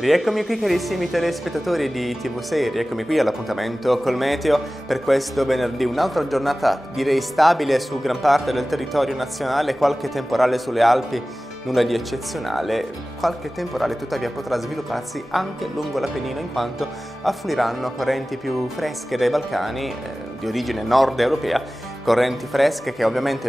rieccomi qui carissimi telespettatori di TV6, rieccomi qui all'appuntamento col meteo per questo venerdì, un'altra giornata direi stabile su gran parte del territorio nazionale, qualche temporale sulle Alpi, nulla di eccezionale, qualche temporale tuttavia potrà svilupparsi anche lungo l'Appennino in quanto affluiranno correnti più fresche dai Balcani, eh, di origine nord europea, correnti fresche che ovviamente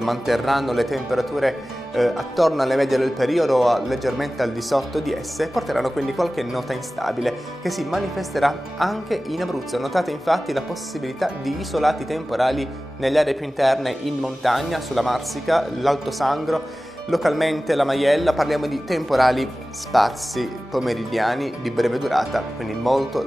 manterranno le temperature eh, attorno alle medie del periodo o leggermente al di sotto di esse, porteranno quindi qualche nota instabile che si manifesterà anche in Abruzzo. Notate infatti la possibilità di isolati temporali nelle aree più interne in montagna, sulla Marsica, l'Alto Sangro, Localmente la Maiella parliamo di temporali spazi pomeridiani di breve durata, quindi molto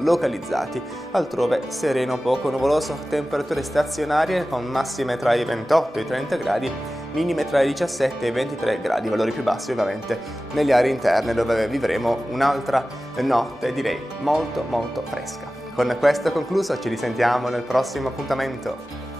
localizzati. Altrove sereno poco nuvoloso, temperature stazionarie con massime tra i 28 e i 30 gradi, minime tra i 17 e i 23 gradi, valori più bassi ovviamente nelle aree interne dove vivremo un'altra notte direi molto molto fresca. Con questo concluso ci risentiamo nel prossimo appuntamento.